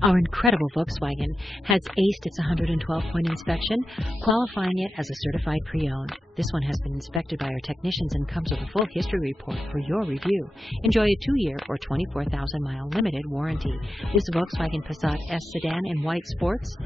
Our incredible Volkswagen has aced its 112 point inspection, qualifying it as a certified pre owned. This one has been inspected by our technicians and comes with a full history report for your review. Enjoy a two year or 24,000 mile limited warranty. This Volkswagen Passat S sedan in white sports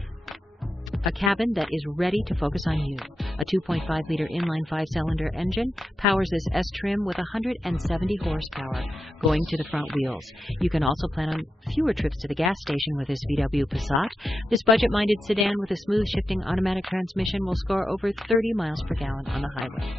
a cabin that is ready to focus on you. A 2.5 liter inline five cylinder engine powers this S trim with 170 horsepower going to the front wheels. You can also plan on fewer trips to the gas station with this VW Passat. This budget minded sedan with a smooth shifting automatic transmission will score over 30 miles per gallon on the highway.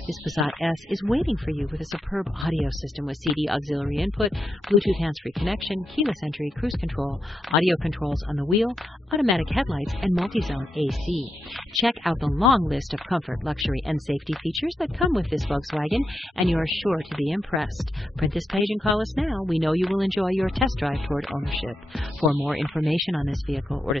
This Passat S is waiting for you with a superb audio system with CD auxiliary input, Bluetooth hands free connection, keyless entry, cruise control, audio controls on the wheel, automatic headlights, and multi zone AC. Check out the long list of comfort, luxury, and safety features that come with this Volkswagen, and you are sure to be impressed. Print this page and call us now. We know you will enjoy your test drive toward ownership. For more information on this vehicle or to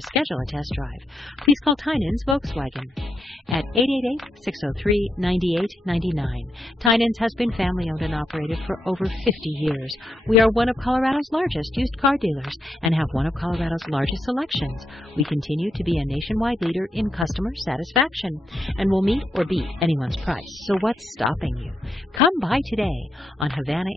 schedule a test drive, please call Tynan's Volkswagen at 888-603-9899. Tynan's has been family owned and operated for over 50 years. We are one of Colorado's largest used car dealers and have one of Colorado's largest selections. We continue to be a nationwide leader in customer satisfaction and will meet or beat anyone's price. So what's stopping you? Come by today on Havana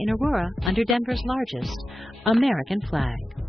in Aurora under Denver's largest American flag.